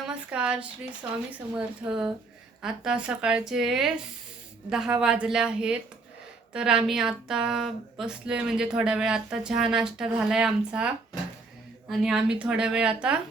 नमस्कार श्री स्वामी समर्थ. आता सकाळचे दहा वाजले आहेत. तर आम्ही आता बसलोय म्हणजे थोड्या वेळ आता चहा नाश्ता झालाय आमचा. आणि आम्ही थोड्या वेळ आता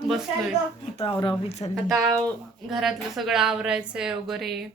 बसलोय. आता आवरावी आता आव- घरातलं सगळं आवरायचंय वगैरे.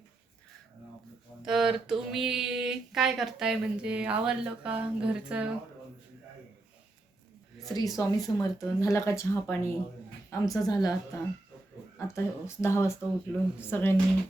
तर तुम्ही काय करताय म्हणजे आवरलं का घरचं? श्री स्वामी समर्थ झाला का चहा पाणी? आमचं झालं आता. आता दहा वाजता उठलो. सगळ्यांनी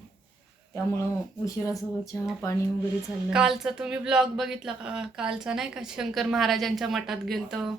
त्यामुळं उशिरासोबत चहा पाणी वगैरे चाललं. कालचा तुम्ही ब्लॉग बघितला का? कालचा नाही का? शंकर महाराजांच्या मठात गेलतो.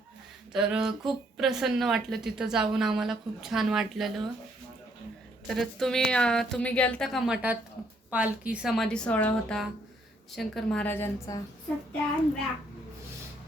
तर खूप प्रसन्न वाटलं तिथं जाऊन. आम्हाला खूप छान वाटलेलं. तर तुम्ही तुम्ही गेलता का मठात? पालखी समाधी सोहळा होता. शंकर महाराजांचा.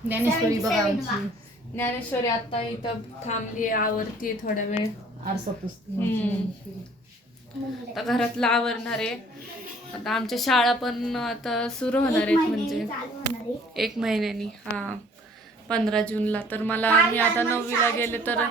ज्ञानेश्वरी बघा आमची. ज्ञानेश्वरी आता इथं थांबली आवरती थोड्या वेळ. आरसा पुस्तक हम्म. आता घरातलं आवरणार आहे. आता आमच्या शाळा पण आता सुरू होणार आहेत म्हणजे. एक महिन्यानी हा. पंधरा जूनला. तर मला मी आता नववीला गेले तर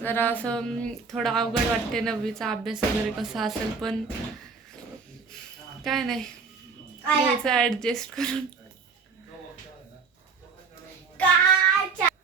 जरा असं थोडं अवघड वाटते नववीचा अभ्यास वगैरे कसा असेल पण काय नाही. ऍडजस्ट करून.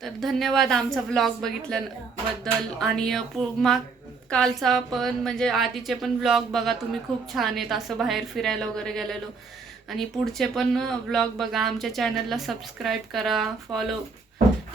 तर धन्यवाद आमचा ब्लॉग बघितल्याबद्दल. आणि पु- माग कालचा पण म्हणजे आधीचे पण ब्लॉग बघा तुम्ही खूप छान आहेत असं बाहेर फिरायला वगैरे गेलेलो. आणि पुढचे पण ब्लॉग बघा. आमच्या चॅनलला सबस्क्राईब करा फॉलो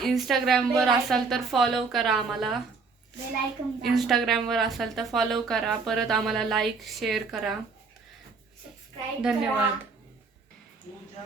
इंस्टाग्रामवर असाल तर फॉलो करा आम्हाला. इंस्टाग्रामवर असाल तर फॉलो करा. परत आम्हाला लाईक शेअर करा. धन्यवाद.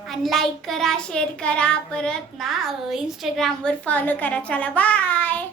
आणि लाईक करा शेअर करा. परत ना इंस्टाग्राम वर फॉलो करा. चला बाय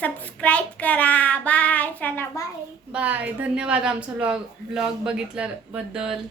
सबस्क्राईब करा. बाय चला बाय बाय धन्यवाद आमचा ब्लॉग ब्लॉग बघितल्याबद्दल.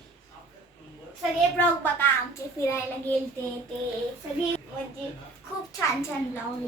सगळे ब्लॉग बघा. आमचे फिरायला गेलते ते. सगळे म्हणजे खूप छान छान ब्लॉग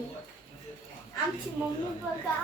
आमची मम्मी बघा.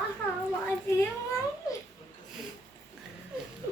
माझी मम्मी.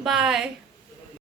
बाय